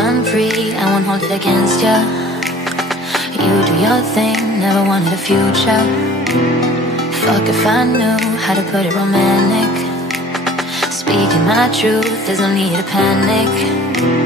run free, I won't hold it against ya. You do your thing, never wanted a future. Fuck if I knew how to put it romantic. Speaking my truth, there's no need to panic.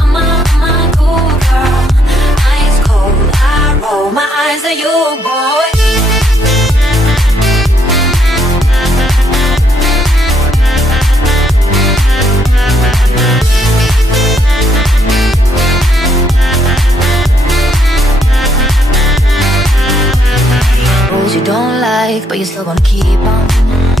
You. Don't like, but you still wanna keep them.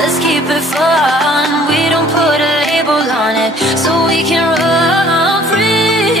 Let's keep it fun. We don't put a label on it, so we can run free.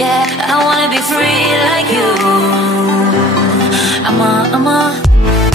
Yeah, I wanna be free like you. I'm a, I'm a,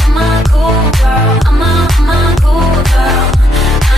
I'm a cool girl. I'm a, I'm a cool girl.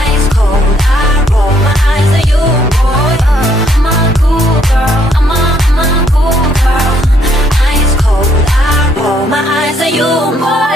Ice cold, I roll my eyes at you, boy. I'm a cool girl. I'm a, I'm a cool girl. Ice cold, I roll my eyes at you, boy.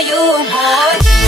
you more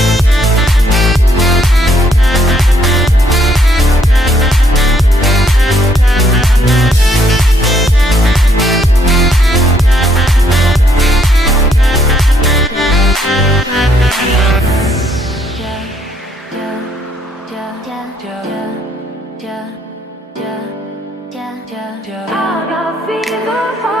Out of fever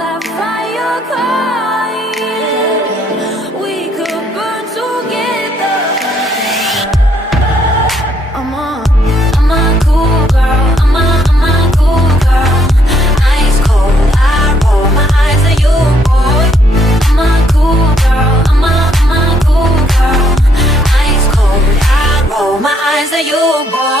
friends that you want.